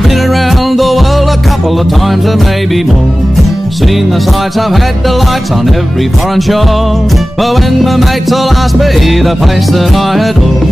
I've been around the world a couple of times and maybe more. Seen the sights, I've had the delights on every foreign shore. But when the mates all ask me the place that I adore,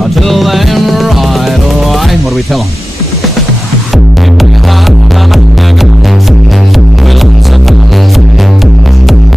I tell them right away. What do we tell them?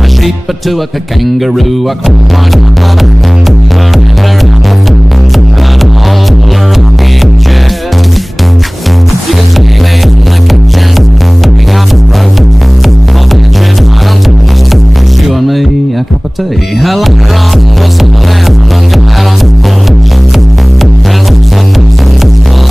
Sheep, a kangaroo, a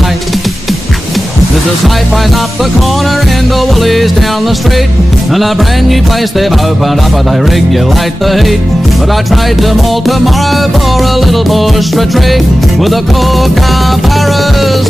light. There's a sci-fi's up the corner and the Woolies down the street. And a brand new place they've opened up, but they regulate the heat. But I trade them all tomorrow for a little bush retreat with a kookaburras.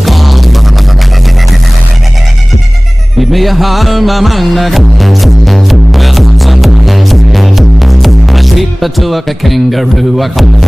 Keep me a home among the a sheep, a kangaroo, wherever up the